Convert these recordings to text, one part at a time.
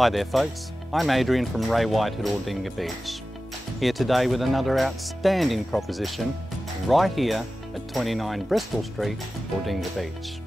Hi there folks, I'm Adrian from Ray White at Aldinga Beach. Here today with another outstanding proposition right here at 29 Bristol Street, Aldinga Beach.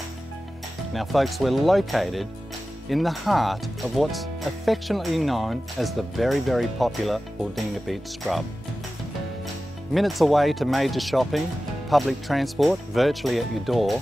Now folks, we're located in the heart of what's affectionately known as the very, very popular Aldinga Beach Scrub. Minutes away to major shopping, public transport virtually at your door,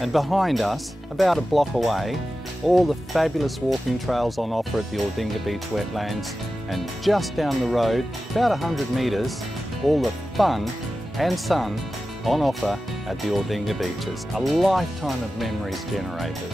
and behind us, about a block away, all the fabulous walking trails on offer at the Aldinga Beach wetlands and just down the road, about 100 metres, all the fun and sun on offer at the Aldinga beaches. A lifetime of memories generated.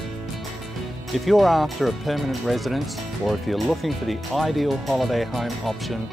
If you're after a permanent residence or if you're looking for the ideal holiday home option,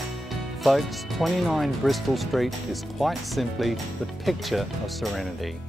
folks, 29 Bristol Street is quite simply the picture of serenity.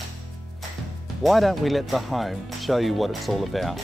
Why don't we let the home show you what it's all about?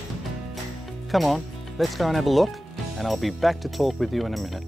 Come on, let's go and have a look and I'll be back to talk with you in a minute.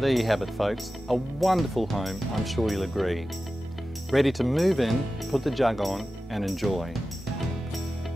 There you have it folks, a wonderful home, I'm sure you'll agree. Ready to move in, put the jug on and enjoy.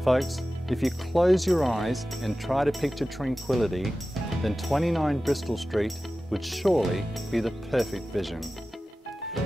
Folks, if you close your eyes and try to picture tranquility, then 29 Bristol Street would surely be the perfect vision.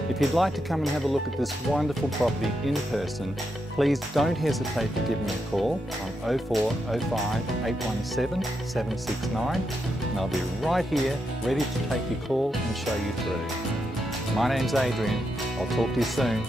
If you'd like to come and have a look at this wonderful property in person, please don't hesitate to give me a call on 0405 817 769 and I'll be right here ready to take your call and show you through. My name's Adrian. I'll talk to you soon.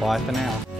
Bye for now.